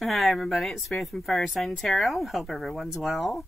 Hi, everybody. It's Faith from Fire Sign Tarot. Hope everyone's well.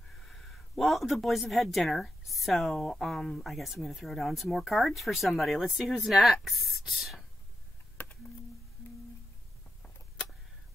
Well, the boys have had dinner, so um, I guess I'm going to throw down some more cards for somebody. Let's see who's next.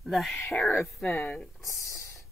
The Hierophant.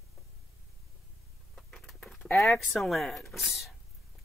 Excellent.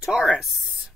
Taurus.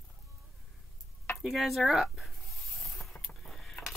You guys are up.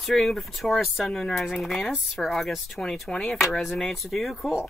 Reading for Taurus, Sun, Moon, Rising, Venus for August 2020. If it resonates with you, cool.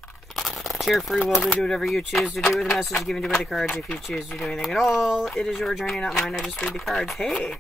Your free will to do whatever you choose to do with the message given to you by the cards. If you choose to do anything at all, it is your journey, not mine. I just read the cards. Hey!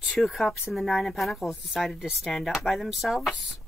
Two Cups and the Nine of Pentacles decided to stand up by themselves.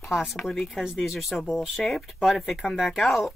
Possibly because these are so bowl-shaped. But if they come back out,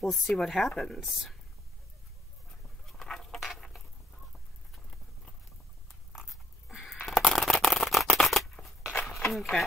we'll see what happens. Okay.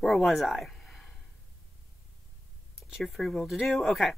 Where was I? It's your free will to do. Okay.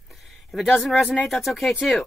If it doesn't resonate, that's okay too.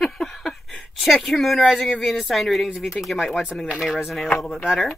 Check your moon, rising, and Venus sign readings if you think you might want something that may resonate a little bit better.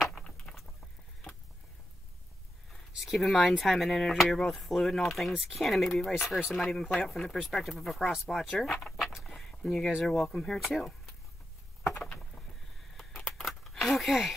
Just keep in mind, time and energy are both fluid and all things can and maybe vice versa might even play out from the perspective of a cross watcher. And you guys are welcome here too. Okay.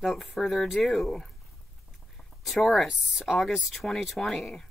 Without further ado, Taurus, August 2020.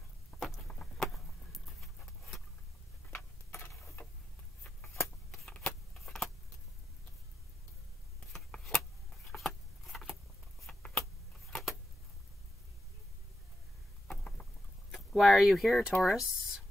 Why are you here, Taurus?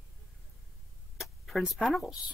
Prince Pentacles.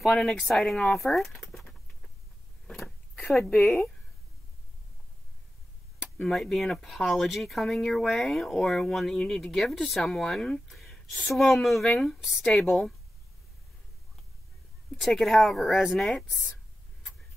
Fun and exciting offer. Could be. Might be an apology coming your way or one that you need to give to someone. Slow moving, stable. Take it however it resonates.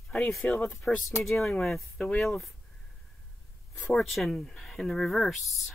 How do you feel about the person you're dealing with? The Wheel of Fortune in the reverse.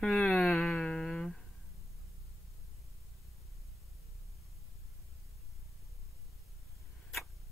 Hmm.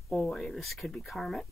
Boy, this could be karmic.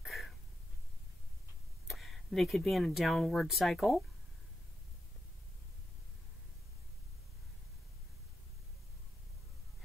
They could be in a downward cycle.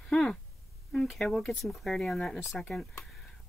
Hmm. Okay, we'll get some clarity on that in a second.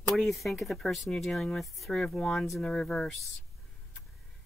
What do you think of the person you're dealing with? Three of Wands in the reverse.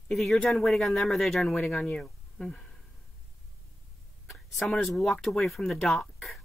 Either you're done waiting on them or they're done waiting on you. Hmm. Someone has walked away from the dock.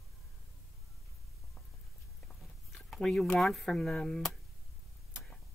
What do you want from them?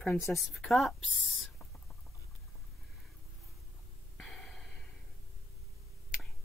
Princess of Cups.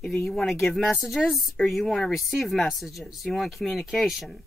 Either you want to give messages or you want to receive messages. You want communication.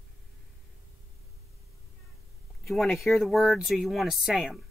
You want to hear the words or you want to say them.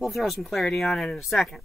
We'll throw some clarity on it in a second.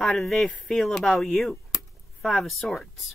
How do they feel about you? Five of Swords.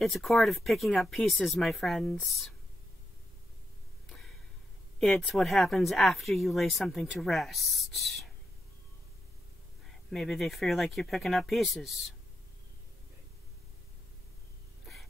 It's a card of picking up pieces, my friends. It's what happens after you lay something to rest. Maybe they feel like you're picking up pieces.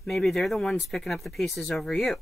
Maybe they're the ones picking up the pieces over you.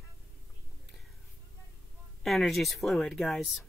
Energy's fluid, guys.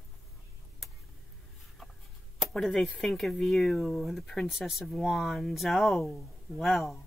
What do they think of you, the Princess of Wands? Oh, well.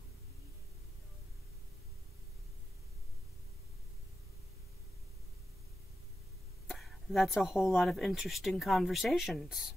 That's a whole lot of interesting conversations.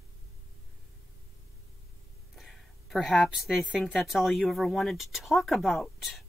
Perhaps they think that's all you ever wanted to talk about,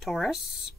Taurus.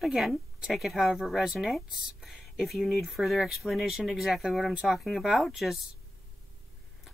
Again, take it however it resonates. If you need further explanation exactly what I'm talking about, just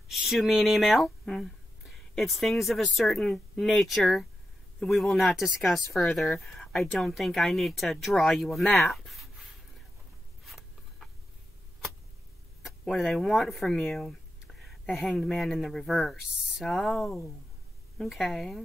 shoot me an email. Hmm. It's things of a certain nature that we will not discuss further. I don't think I need to draw you a map. What do they want from you? The hanged man in the reverse. Oh, okay.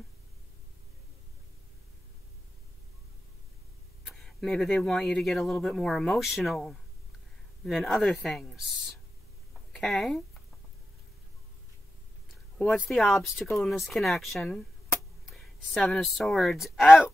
Maybe they want you to get a little bit more emotional than other things. Okay? What's the obstacle in this connection? Seven of Swords. Oh!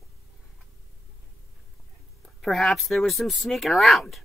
Perhaps there was some sneaking around.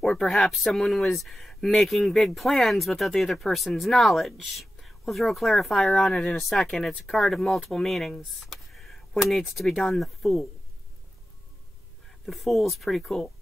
Or perhaps someone was making big plans without the other person's knowledge. We'll throw a clarifier on it in a second. It's a card of multiple meanings. What needs to be done? The Fool. The Fool's pretty cool.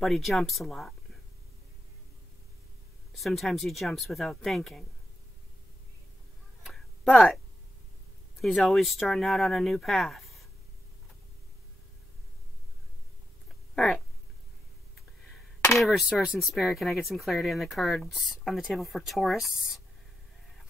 But he jumps a lot. Sometimes he jumps without thinking. But he's always starting out on a new path. All right. Universe, Source, and Spirit, can I get some clarity on the cards on the table for Taurus?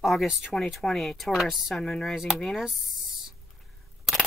August 2020. Taurus, Sun, Moon, Rising, Venus.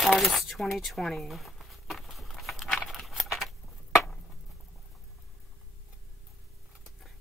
August 2020.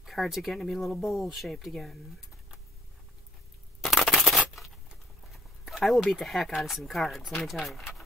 Cards are getting to be a little bowl-shaped again. I will beat the heck out of some cards, let me tell you.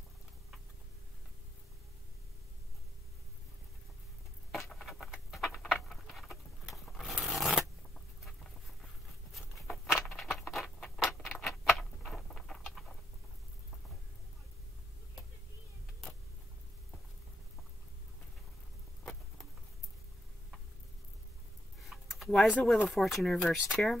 Why is the Wheel of Fortune reversed here?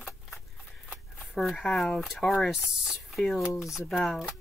For how Taurus feels about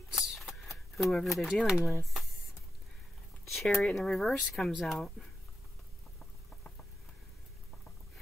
whoever they're dealing with. Chariot in the reverse comes out.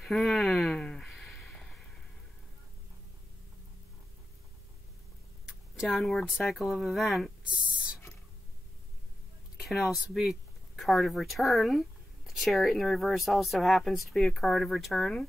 Hmm. Downward cycle of events. Can also be card of return. The chariot in the reverse also happens to be a card of return.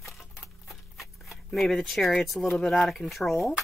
Maybe the chariot's a little bit out of control.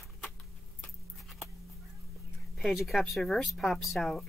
Page of Cups reverse pops out.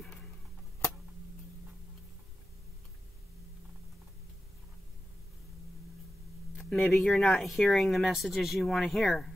Maybe you're not hearing the messages you want to hear.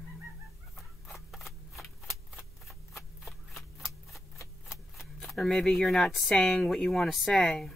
Or maybe you're not saying what you want to say.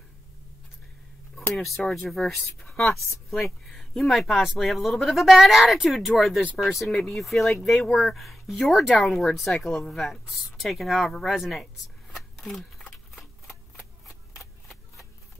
Queen of Swords reversed, possibly you might possibly have a little bit of a bad attitude toward this person. Maybe you feel like they were your downward cycle of events. Take it however resonates.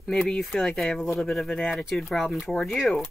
Maybe you feel like they have a little bit of an attitude problem toward you.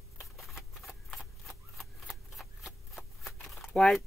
What?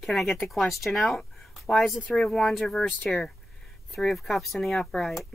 Can I get the question out? Why is the Three of Wands reversed here? Three of Cups in the upright.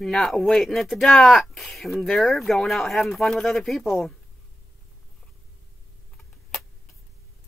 Not waiting at the dock. They're going out having fun with other people.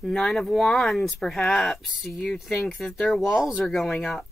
Nine of Wands, perhaps. You think that their walls are going up.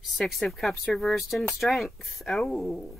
Six of Cups reversed in strength. Oh.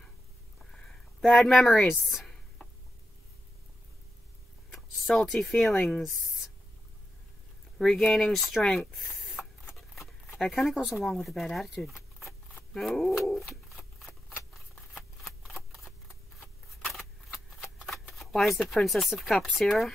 Bad memories. Salty feelings. Regaining strength. That kind of goes along with a bad attitude. No. Why is the Princess of Cups here?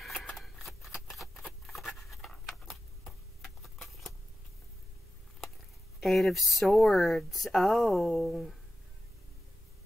Eight of Swords. Oh.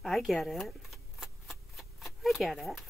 I get it. I get it.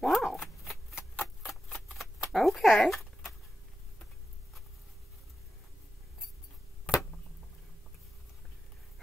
Wow. Okay.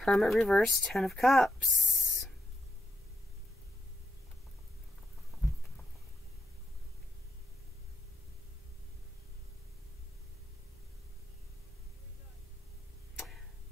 Hermit reverse, Ten of Cups.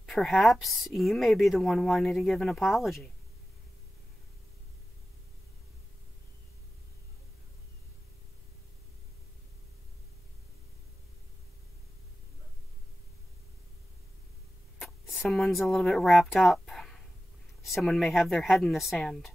Perhaps you may be the one wanting to give an apology. Someone's a little bit wrapped up. Someone may have their head in the sand.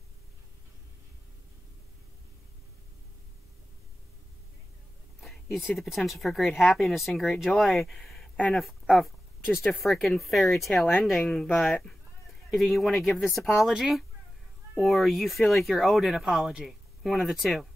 You see the potential for great happiness and great joy and a, a just a freaking fairy tale ending, but either you want to give this apology or you feel like you're owed an apology. One of the two.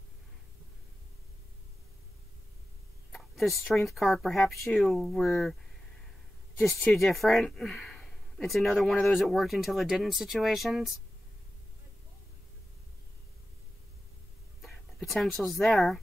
the strength card, perhaps you were just too different. It's another one of those that worked until it didn't situations. The potential's there,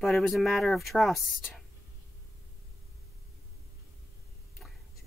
but it was a matter of trust.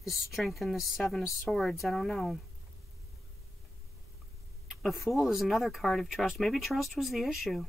The strength in the Seven of Swords, I don't know. A Fool is another card of trust. Maybe trust was the issue.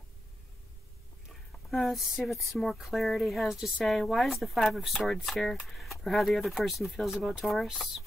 Uh, let's see what some more clarity has to say. Why is the Five of Swords here for how the other person feels about Taurus?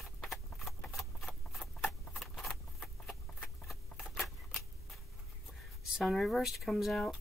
Sun reversed comes out.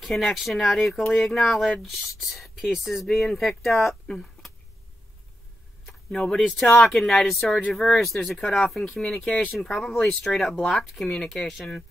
Connection not equally acknowledged. Pieces being picked up. Nobody's talking. Knight of Swords reversed. There's a cutoff in communication. Probably straight up blocked communication.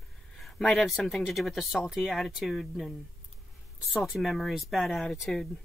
Might have something to do with the salty attitude and salty memories, bad attitude.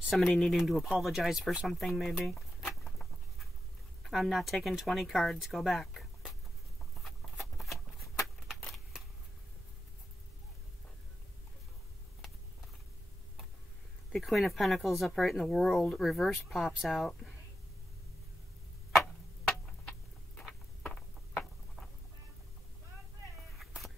Somebody needing to apologize for something, maybe. I'm not taking 20 cards. Go back. The Queen of Pentacles upright in the world reversed pops out.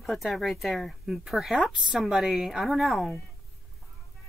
put that right there. Perhaps somebody, I don't know.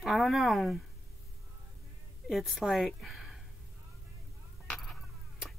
I don't know. It's like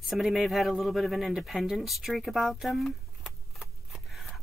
somebody may have had a little bit of an independent streak about them.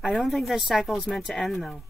I don't think this cycle is meant to end though.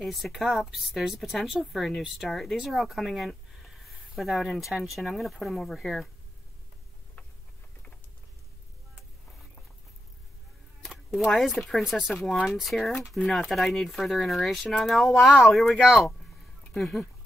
Ace of Cups. There's a potential for a new start. These are all coming in without intention. I'm going to put them over here. Why is the Princess of Wands here? Not that I need further iteration on. Oh, wow. Here we go.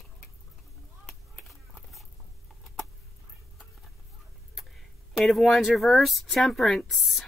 Eight of Wands reverse. Temperance.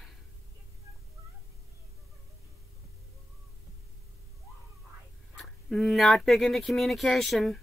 Not big into communication.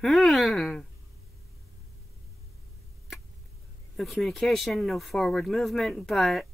Hmm. No communication, no forward movement, but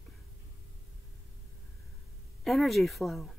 energy flow,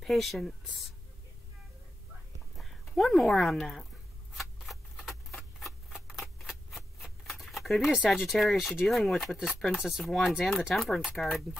patience. One more on that. Could be a Sagittarius you're dealing with with this Princess of Wands and the Temperance card.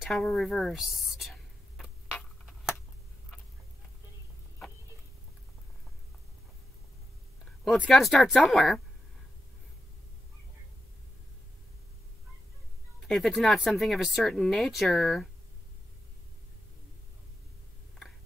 Tower reversed. Well, it's got to start somewhere. If it's not something of a certain nature,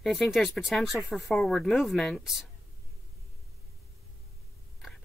they think there's potential for forward movement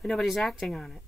but nobody's acting on it.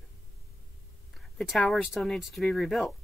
The tower still needs to be rebuilt.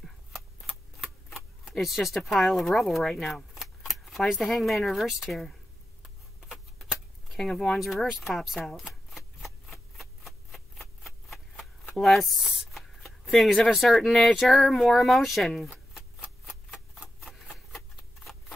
It's just a pile of rubble right now. Why is the hangman reversed here? King of Wands reversed pops out. Less things of a certain nature, more emotion.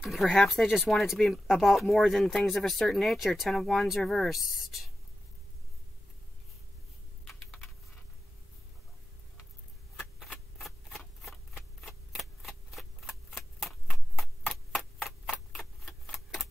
Perhaps they just want it to be about more than things of a certain nature. Ten of Wands reversed.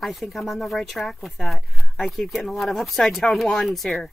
I think I'm on the right track with that. I keep getting a lot of upside down wands here.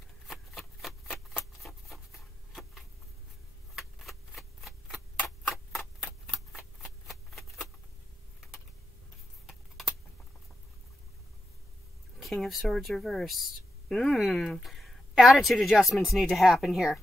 King of Swords reversed. Mmm. Attitude adjustments need to happen here.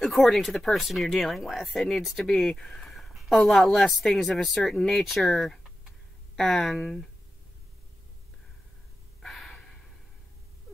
According to the person you're dealing with. It needs to be a lot less things of a certain nature and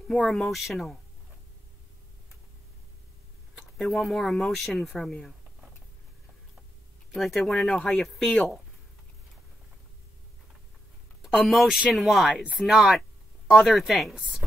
more emotional. They want more emotion from you. Like they want to know how you feel. Emotion wise, not other things.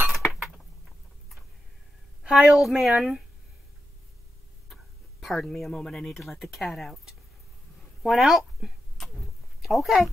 Hi, old man. Pardon me a moment, I need to let the cat out. One out? Okay.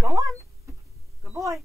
Go on. Good boy.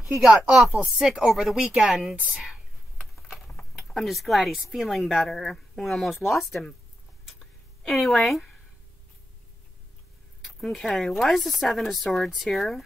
he got awful sick over the weekend. I'm just glad he's feeling better. We almost lost him. Anyway. Okay, why is the Seven of Swords here?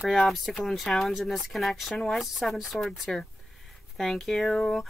The obstacle and challenge in this connection. Why is the Seven of Swords here? Thank you.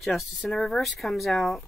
Justice in the reverse comes out.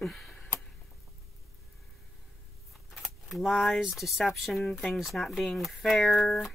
Lies, deception, things not being fair.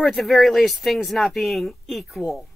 Or at the very least, things not being equal.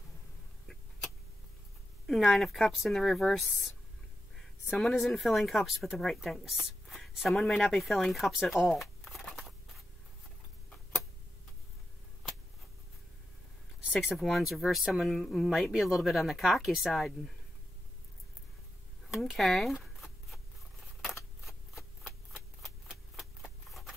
Nine of Cups in the reverse. Someone isn't filling cups with the right things. Someone may not be filling cups at all. Six of Wands reverse. Someone might be a little bit on the cocky side. Okay.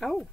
Oh.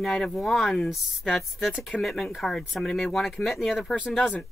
Knight of Wands. That's that's a commitment card. Somebody may want to commit and the other person doesn't.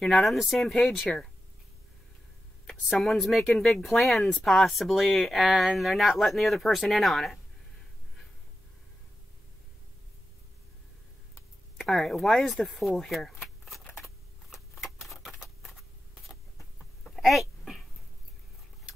You're not on the same page here. Someone's making big plans, possibly, and they're not letting the other person in on it. Alright, why is the Fool here? Hey!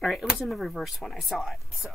Alright, it was in the reverse when I saw it, so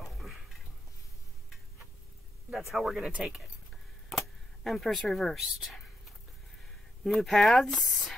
that's how we're going to take it. Empress reversed. New paths.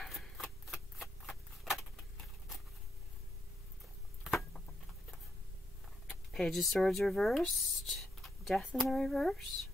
Page of Swords reversed. Death in the reverse.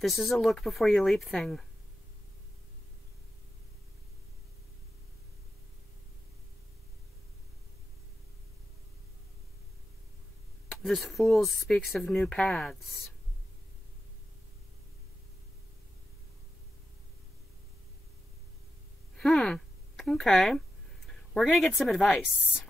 This is a look before you leap thing. This fool speaks of new paths. Hmm. Okay. We're going to get some advice.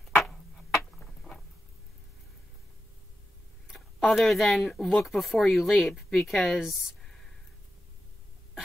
Other than look before you leap, because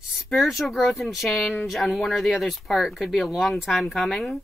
spiritual growth and change on one or the other's part could be a long time coming.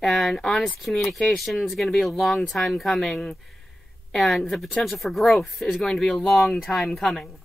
And honest communication is going to be a long time coming. And the potential for growth is going to be a long time coming.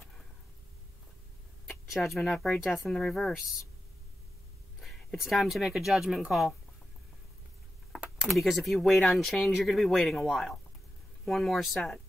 Judgment upright, death in the reverse. It's time to make a judgment call. Because if you wait on change, you're going to be waiting a while. One more set.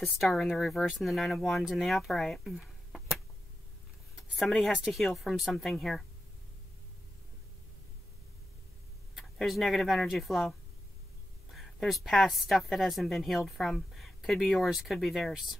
the star in the reverse and the nine of wands in the upright. Somebody has to heal from something here. There's negative energy flow. There's past stuff that hasn't been healed from. Could be yours, could be theirs.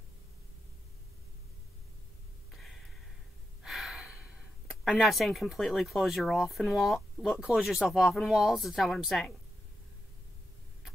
I'm not saying completely close your off and wall close yourself off in walls. That's not what I'm saying.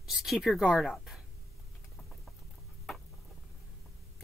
Just keep your guard up.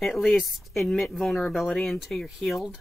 at least admit vulnerability until you're healed.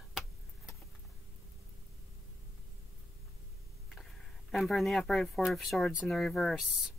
Emperor in the upright, Four of Swords in the reverse.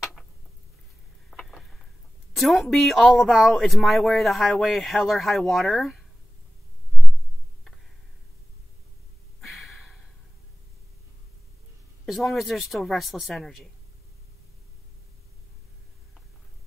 Don't be all about it's my way or the highway, hell or high water. As long as there's still restless energy.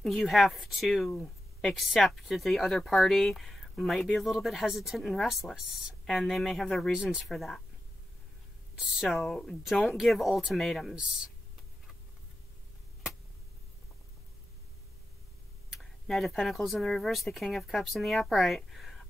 You have to accept that the other party might be a little bit hesitant and restless, and they may have their reasons for that. So don't give ultimatums. Knight of Pentacles in the reverse, the King of Cups in the upright.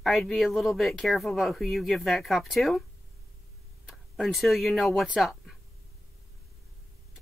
I'd be a little bit careful about who you give that cup to until you know what's up.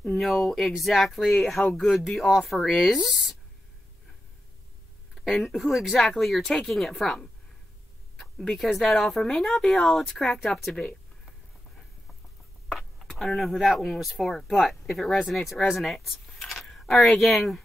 Know exactly how good the offer is and who exactly you're taking it from. Because that offer may not be all it's cracked up to be. I don't know who that one was for, but if it resonates, it resonates. Alright, gang.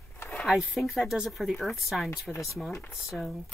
I think that does it for the earth signs for this month. So,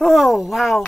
oh wow,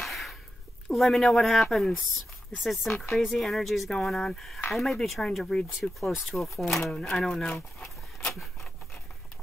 let me know what happens. This is some crazy energies going on. I might be trying to read too close to a full moon. I don't know.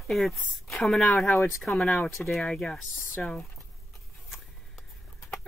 It's coming out how it's coming out today, I guess. So,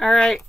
all right.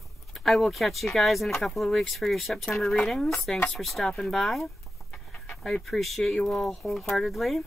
I will catch you guys in a couple of weeks for your September readings. Thanks for stopping by. I appreciate you all wholeheartedly.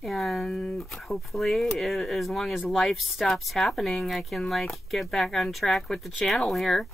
And hopefully, as long as life stops happening, I can like get back on track with the channel here.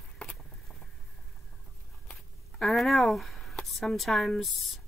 I don't know. Sometimes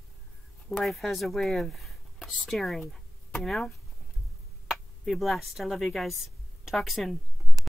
life has a way of steering, you know? Be blessed. I love you guys. Talk soon.